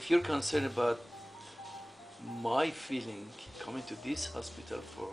if you're concerned about my feeling coming to this hospital for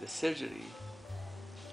the surgery,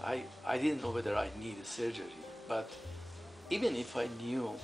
I, I didn't know whether I need a surgery, but even if I knew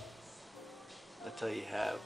that I have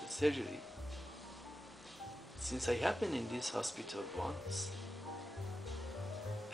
the surgery, since I have been in this hospital once,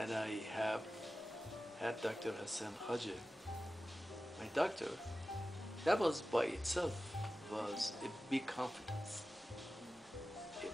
and I have had Dr. Hassan Khaja, my doctor, that was by itself was a big confidence. It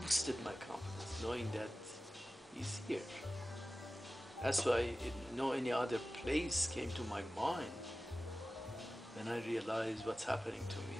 boosted my confidence knowing that he's here. That's why it, no any other place came to my mind when I realized what's happening to me.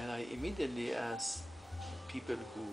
And I immediately asked people who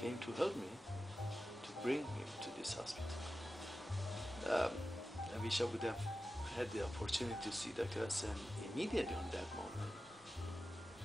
came to help me to bring him to this hospital. Um, I wish I would have had the opportunity to see Dr. Hassan immediately on that moment.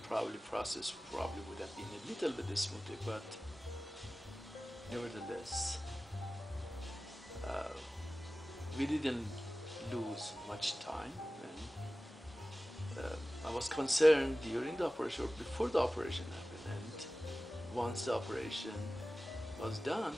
Probably process probably would have been a little bit smoother, but nevertheless, uh, we didn't lose much time. And, uh, I was concerned during the operation, or before the operation happened, and once the operation was done,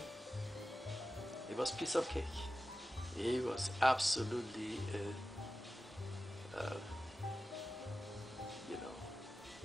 it was piece of cake. It was absolutely, uh, you know,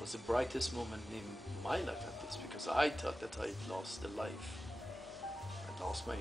was the brightest moment in my life at this because I thought that I lost the life. I lost my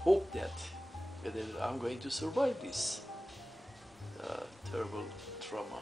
hope that whether I'm going to survive this uh, terrible trauma.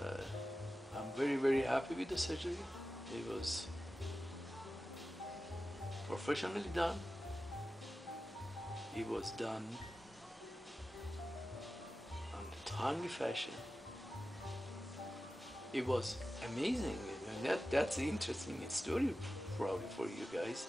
Uh, I'm very, very happy with the surgery. It was professionally done. It was done on a timely fashion. It was amazing. And that, that's the interesting story probably for you guys.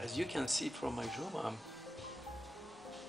As you can see from my room, I'm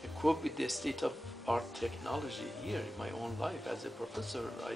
equipped with the state-of-art technology here in my own life. As a professor, I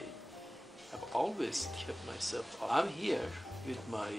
have always kept myself. I'm here with my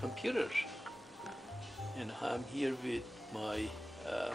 computer, and I'm here with my uh,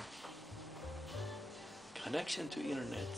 connection to internet,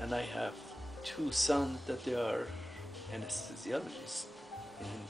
and I have two sons that they are anesthesiologists, and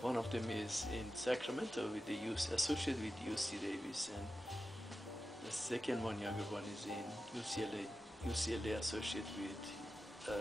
one of them is in Sacramento with the UC, associated with UC Davis, and the second one, younger one, is in UCLA, UCLA associated with, uh,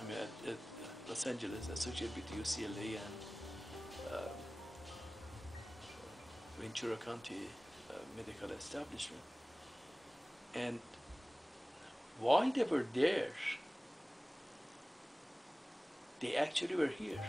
I mean, at, at Los Angeles, associated with UCLA and uh, Ventura County uh, Medical Establishment. And while they were there, they actually were here.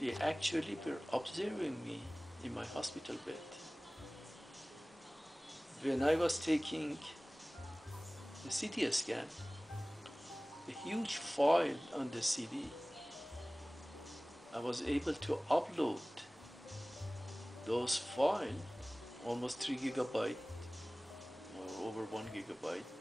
They actually were observing me in my hospital bed. When I was taking the CT scan, a huge file on the CD, I was able to upload those files, almost three gigabyte, or over one gigabyte,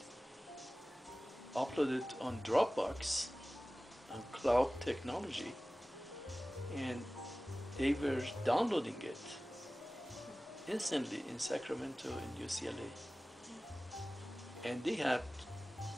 uploaded on Dropbox on cloud technology and they were downloading it instantly in Sacramento and UCLA. And they had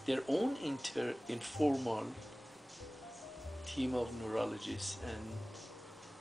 their own inter informal team of neurologists and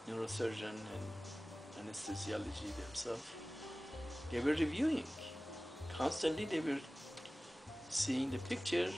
neurosurgeon and anesthesiology themselves. They were reviewing. Constantly they were seeing the picture,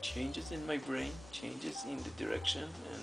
changes in my brain, changes in the direction, and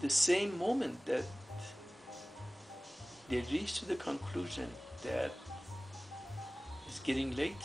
the same moment that they reached the conclusion that it's getting late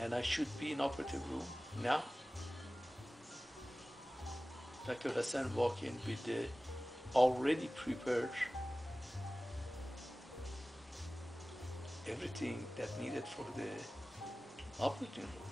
and I should be in operative room now. Dr. Hassan walked in with the already prepared everything that needed for the operating room.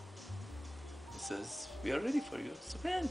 He says, we are ready for you. So man,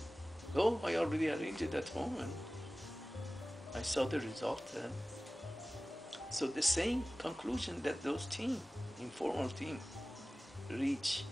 go, I already arranged it at home and I saw the result and so the same conclusion that those team, informal team, reach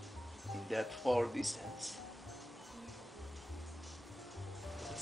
in that far distance.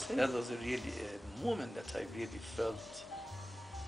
That was a really a moment that I really felt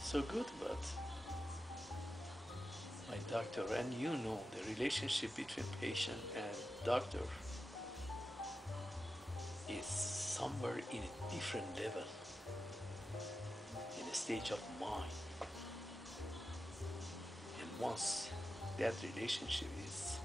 so good about. my doctor, and you know the relationship between patient and doctor is somewhere in a different level, in a stage of mind. And once that relationship is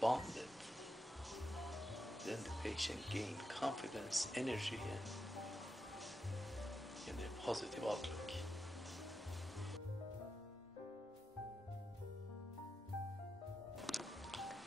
bonded, then the patient gain confidence, energy, and, a positive outlook.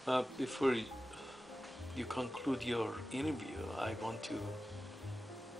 Uh, before you, you conclude your interview, I want to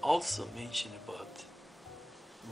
also mention about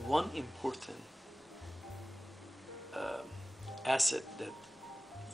one important um, asset that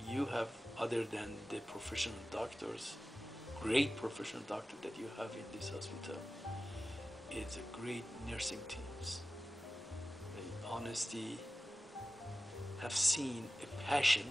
you have other than the professional doctors, great professional doctor that you have in this hospital, It's a great nursing teams. The honesty, have seen a passion,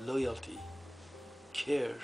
loyalty, care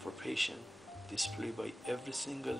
for patient displayed by every single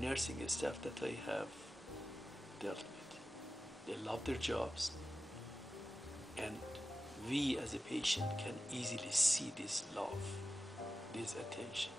nursing staff that I have dealt with. They love their jobs and we as a patient can easily see this love, this attention.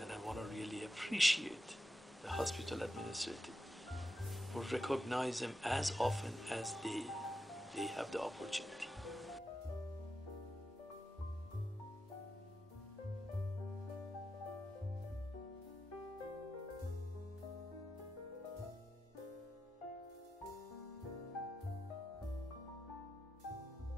And I want to really appreciate the hospital administrative for recognize them as often as they, they have the opportunity.